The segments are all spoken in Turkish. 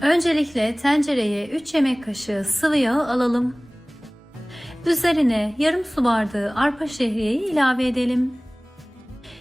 Öncelikle tencereye 3 yemek kaşığı sıvı yağ alalım. Üzerine yarım su bardağı arpa şehriyeyi ilave edelim.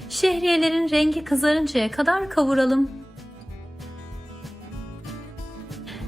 Şehriyelerin rengi kızarıncaya kadar kavuralım.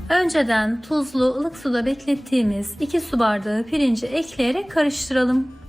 Önceden tuzlu ılık suda beklettiğimiz 2 su bardağı pirinci ekleyerek karıştıralım.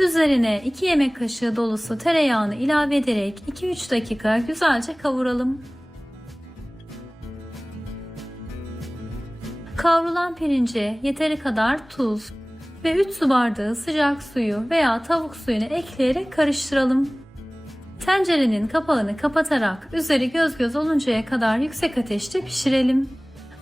Üzerine 2 yemek kaşığı dolusu tereyağını ilave ederek 2-3 dakika güzelce kavuralım. Kavrulan pirince yeteri kadar tuz ve 3 su bardağı sıcak suyu veya tavuk suyunu ekleyerek karıştıralım. Tencerenin kapağını kapatarak üzeri göz göz oluncaya kadar yüksek ateşte pişirelim.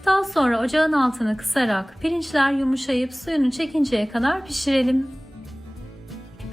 Daha sonra ocağın altını kısarak pirinçler yumuşayıp suyunu çekinceye kadar pişirelim.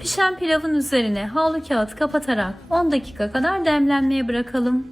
Pişen pilavın üzerine havlu kağıt kapatarak 10 dakika kadar demlenmeye bırakalım.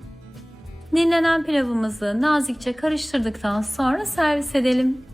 Dinlenen pilavımızı nazikçe karıştırdıktan sonra servis edelim.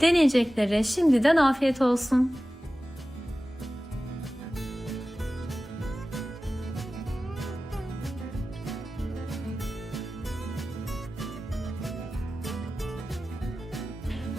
Deneyeceklere şimdiden afiyet olsun.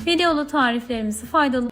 Videolu tariflerimizi faydalı